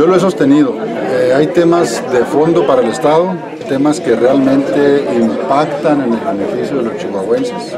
Yo lo he sostenido. Eh, hay temas de fondo para el Estado, temas que realmente impactan en el beneficio de los chihuahuenses,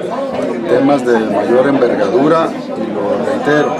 temas de mayor envergadura y lo reitero,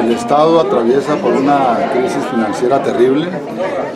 el Estado atraviesa por una crisis financiera terrible,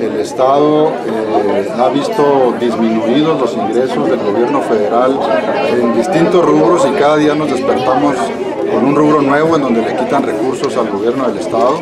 el Estado eh, ha visto disminuidos los ingresos del gobierno federal en distintos rubros y cada día nos despertamos con un rubro nuevo en donde le quitan recursos al gobierno del Estado,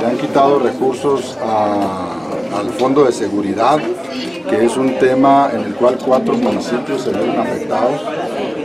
le han quitado recursos al Fondo de Seguridad, que es un tema en el cual cuatro municipios se ven afectados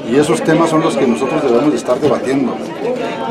y esos temas son los que nosotros debemos de estar debatiendo.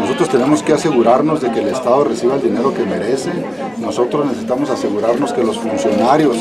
Nosotros tenemos que asegurarnos de que el Estado reciba el dinero que merece, nosotros necesitamos asegurarnos que los funcionarios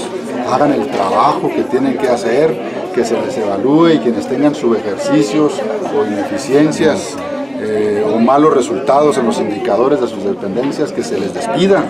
hagan el trabajo que tienen que hacer, que se les evalúe y quienes tengan ejercicios o ineficiencias eh, o malos resultados en los indicadores de sus dependencias, que se les despida.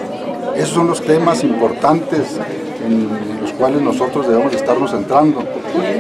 Esos son los temas importantes en los cuales nosotros debemos estarnos centrando.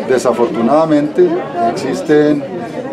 Desafortunadamente existen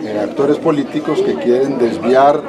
eh, actores políticos que quieren desviar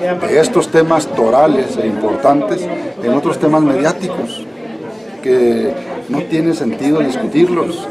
de estos temas torales e importantes en otros temas mediáticos que no tiene sentido discutirlos.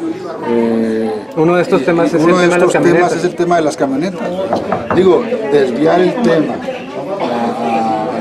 Eh, uno de estos temas, es, uno el de estos temas es el tema de las camionetas. Digo, desviar el tema,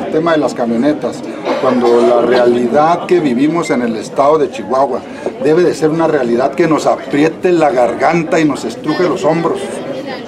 el tema de las camionetas, cuando la realidad que vivimos en el estado de Chihuahua debe de ser una realidad que nos apriete la garganta y nos estruje los hombros.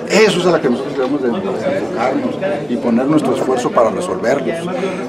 Eso es a la que nosotros debemos de enfocarnos y poner nuestro esfuerzo para resolverlos.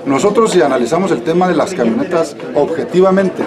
Nosotros si analizamos el tema de las camionetas objetivamente,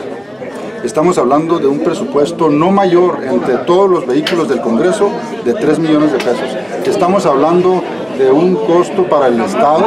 estamos hablando de un presupuesto no mayor entre todos los vehículos del Congreso de 3 millones de pesos. Estamos hablando de un costo para el Estado,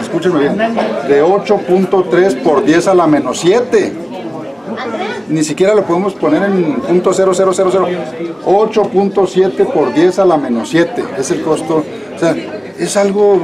escúchenme bien, de 8.3 por 10 a la menos 7 ni siquiera lo podemos poner en punto 8.7 por 10 a la menos 7 es el costo. O sea, es algo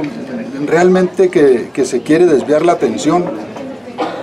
realmente que, que se quiere desviar la atención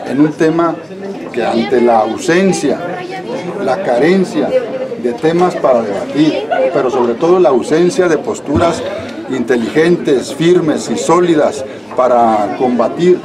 en un tema que ante la ausencia, la carencia de temas para debatir, pero sobre todo la ausencia de posturas inteligentes, firmes y sólidas para combatir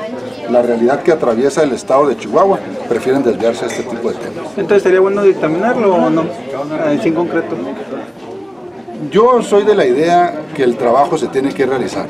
la realidad que atraviesa el estado de Chihuahua, prefieren desviarse a este tipo de temas. Entonces, ¿sería bueno dictaminarlo o no? En concreto. Yo soy de la idea que el trabajo se tiene que realizar.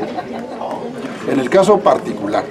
En el caso particular,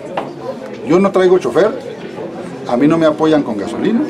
yo no traigo chofer, a mí no me apoyan con gasolina,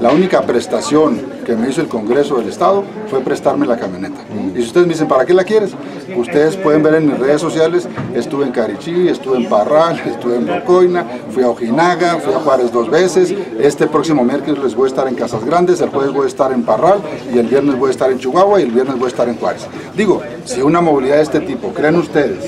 la única prestación que me hizo el Congreso del Estado fue prestarme la camioneta. Y si ustedes me dicen, ¿para qué la quieres? Ustedes pueden ver en mis redes sociales, estuve en Carichí, estuve en Parral, estuve en Bocoina, fui a Ojinaga, fui a Juárez dos veces, este próximo miércoles les voy a estar en Casas Grandes, el jueves voy a estar en Parral, y el viernes voy a estar en Chihuahua, y el viernes voy a estar en Juárez. Digo, si una movilidad de este tipo, ¿creen ustedes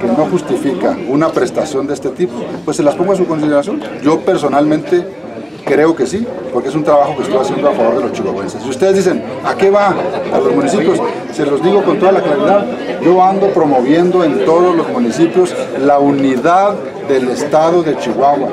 que no justifica una prestación de este tipo? Pues se las pongo a su consideración. Yo personalmente Creo que sí, porque es un trabajo que estoy haciendo a favor de los chihuahuenses. Si ustedes dicen, ¿a qué va? A los municipios, se los digo con toda la claridad, yo ando promoviendo en todos los municipios la unidad del estado de Chihuahua,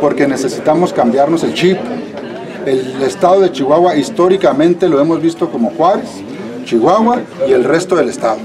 porque necesitamos cambiarnos el chip. El estado de Chihuahua históricamente lo hemos visto como Juárez, Chihuahua y el resto del estado.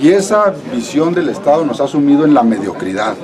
Y esa visión del estado nos ha sumido en la mediocridad.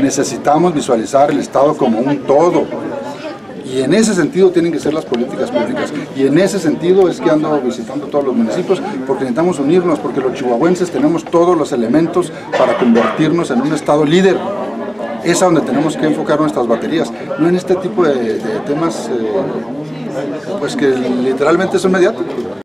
Necesitamos visualizar el estado como un todo, y en ese sentido tienen que ser las políticas públicas. Y en ese sentido es que ando visitando todos los municipios porque necesitamos unirnos, porque los chihuahuenses tenemos todos los elementos para convertirnos en un estado líder. Es donde tenemos que enfocar nuestras baterías, no en este tipo de, temas eh, pues que literalmente son mediáticos.